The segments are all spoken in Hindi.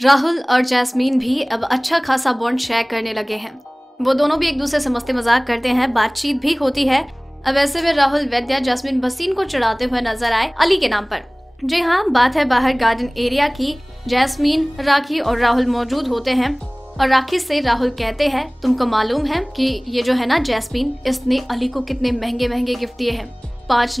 राहुल और जैस्मीन भी अब अच्छा खासा बॉन्ड शेयर करने लगे हैं। वो दोनों भी एक दूसरे से मस्ती मज़ाक करते हैं, बातचीत भी होती है। अब ऐसे में राहुल, वैद्या, जैस्मीन भसीन को चढ़ाते हुए नज़र आए अली के नाम पर। जी हाँ बात है बाहर गार्डन एरिया की। जैस्मीन, राखी और राहुल मौजूद होते हैं और राखी से राहुल कहते हैं, तुमको मालूम है कि ये जो है ना जैस्मीन, इसने अली को कितने महँगे महँगे गिफ्ट दिए हैं। पाँच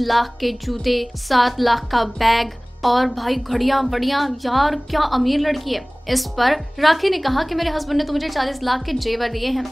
लाख के जूते, सात लाख का बैग और भाई घड़िया बढ़िया, यार क्या अमीर लड़की है। इस पर राखी ने कहा कि मेरे हस्बैंड ने तो मुझे चालीस लाख के जेवर दिए हैं।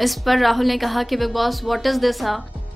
इस पर राहुल ने कहा कि Bigg Boss what is this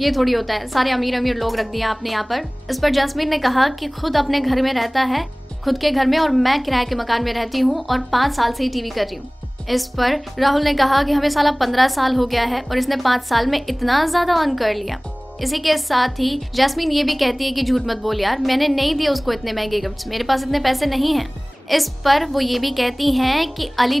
ये थोड़ी होता है। सारे अमीर अमीर लोग रख दिए आपने यहाँ पर। इस पर जैस्मीन ने कहा कि खुद अपने घर में रहता है, खुद के घर में और मैं किराए के मकान में रहती हूँ और पाँच साल से ही टीवी कर रही हूँ। इस पर राहुल ने कहा कि हमें साला पंद्रह साल हो गया है और इसने पाँच साल में इतना ज़्यादा अर्न कर लिया। इसी के साथ ही जैस्मीन ये भी कहती है कि झूठ मत बोल यार, मैंने नहीं दिया उसको इतने महँगे गिफ्ट मेरे पास इतने पैसे नहीं हैं। इस पर वो ये भी कहती हैं कि अली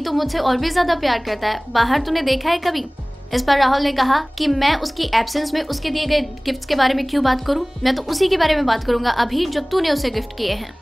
तो मुझसे और भी ज़्यादा प्यार करता है, बाहर तूने देखा है कभी? इस पर राहुल ने कहा कि मैं उसकी एब्सेंस में उसके दिए गए गिफ्ट्स के बारे में क्यों बात करूँ? मैं तो उसी के बारे में बात करूँगा अभी जो तूने उसे गिफ्ट किए हैं।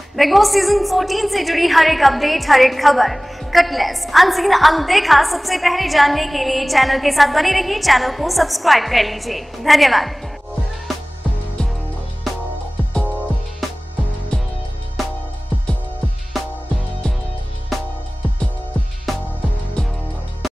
सीज़न 14 से जुड़ी हर एक अपडेट हर एक खबर। कटलेस अनसीन, अनदेखा, सबसे पहले जानने के लिए चैनल के साथ बने रहिए। चैनल को सब्सक्राइब कर लीजिए। धन्यवाद।